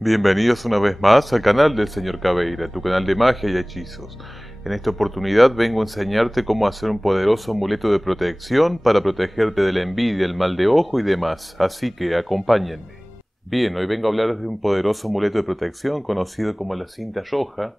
Bienvenidos una vez más al canal del Señor Cabeira, tu canal de magia y hechizos. En esta oportunidad vengo a enseñarte cómo hacer un poderoso amuleto de protección para protegerte de la envidia, el mal de ojo y demás, así que acompáñenme. Bien, hoy vengo a hablar de un poderoso amuleto de protección conocido como la cinta roja.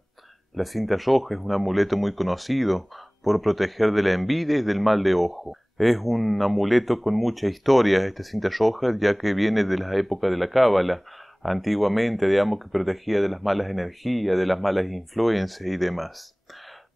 La cinta roja es un amuleto muy conocido por proteger de la envidia y del mal de ojo. Es un amuleto con mucha historia, esta cinta roja, ya que viene de la época de la Cábala, antiguamente, digamos, que protegía de las malas energías, de las malas influencias y demás.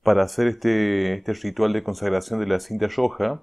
Para hacer este, este ritual de consagración de la cinta roja,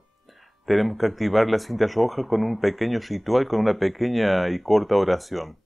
tenemos que activar la cinta roja con un pequeño ritual, con una pequeña y corta oración.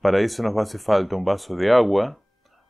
Para eso nos hace falta un vaso de agua,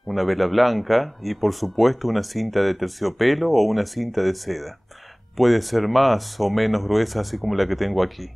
una vela blanca y por supuesto una cinta de terciopelo o una cinta de seda. Puede ser más o menos gruesa así como la que tengo aquí.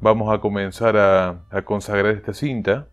Vamos a comenzar a, a consagrar esta cinta.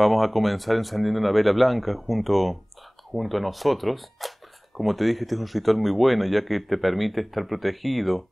Vamos a comenzar encendiendo una vela blanca junto, junto a nosotros. Como te dije, este es un ritual muy bueno ya que te permite estar protegido.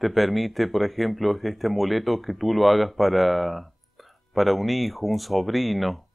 Te permite, por ejemplo, este amuleto que tú lo hagas para, para un hijo, un sobrino,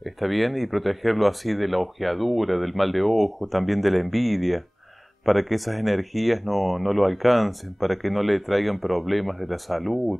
¿está bien? Y protegerlo así de la ojeadura, del mal de ojo, también de la envidia, para que esas energías no, no lo alcancen, para que no le traigan problemas de la salud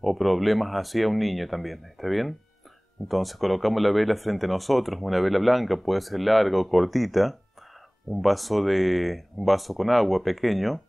o problemas así a un niño también, ¿está bien? Entonces colocamos la vela frente a nosotros, una vela blanca, puede ser larga o cortita, un vaso, de, un vaso con agua pequeño,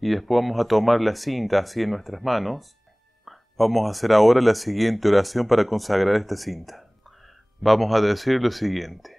y después vamos a tomar la cinta así en nuestras manos. Vamos a hacer ahora la siguiente oración para consagrar esta cinta. Vamos a decir lo siguiente.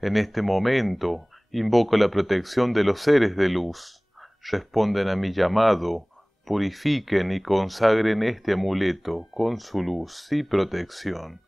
En este momento invoco la protección de los seres de luz. Responden a mi llamado, purifiquen y consagren este amuleto con su luz y protección,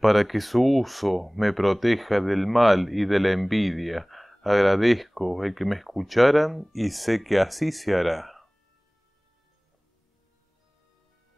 para que su uso me proteja del mal y de la envidia. Agradezco el que me escucharan y sé que así se hará.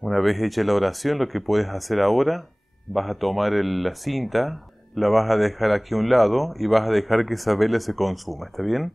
Una vez hecha la oración, lo que puedes hacer ahora vas a tomar la cinta, la vas a dejar aquí a un lado y vas a dejar que esa vela se consuma, ¿está bien?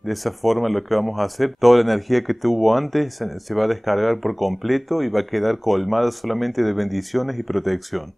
De esa forma lo que vamos a hacer, toda la energía que tuvo antes se, va a descargar por completo y va a quedar colmada solamente de bendiciones y protección.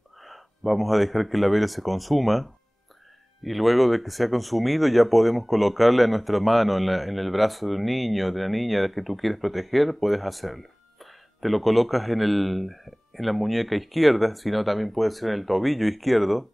Vamos a dejar que la vela se consuma y luego de que se ha consumido ya podemos colocarle a nuestra mano en, el brazo de un niño, de una niña que tú quieres proteger, puedes hacerlo te lo colocas en, en la muñeca izquierda, sino también puede ser en el tobillo izquierdo.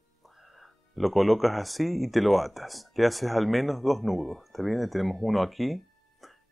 Lo colocas así y te lo atas. Le haces al menos dos nudos. ¿Está bien? Tenemos uno aquí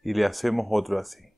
y le hacemos otro así.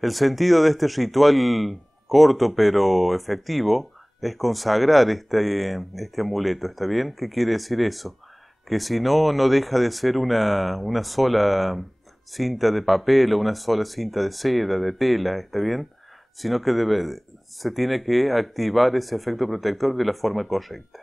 El sentido de este ritual corto pero efectivo es consagrar este, este amuleto. ¿Está bien? ¿Qué quiere decir eso? Que si no, no deja de ser una, una sola cinta de papel o una sola cinta de seda, de tela, ¿está bien? Sino que debe, se tiene que activar ese efecto protector de la forma correcta.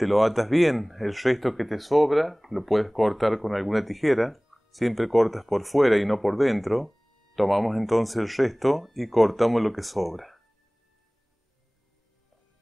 Te lo atas bien, el resto que te sobra lo puedes cortar con alguna tijera, siempre cortas por fuera y no por dentro. Tomamos entonces el resto y cortamos lo que sobra.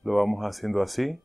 Lo vamos haciendo así.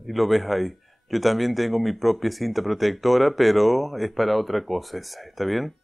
Y lo ves ahí. Yo también tengo mi propia cinta protectora, pero es para otra cosa ¿está bien?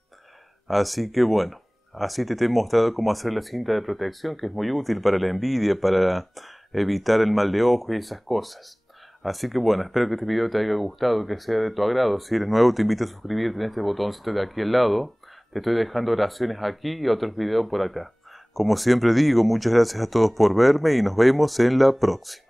Así que bueno, así te he mostrado cómo hacer la cinta de protección, que es muy útil para la envidia, para evitar el mal de ojo y esas cosas. Así que bueno, espero que este video te haya gustado, que sea de tu agrado. Si eres nuevo, te invito a suscribirte en este botoncito de aquí al lado. Te estoy dejando oraciones aquí y otros videos por acá. Como siempre digo, muchas gracias a todos por verme y nos vemos en la próxima.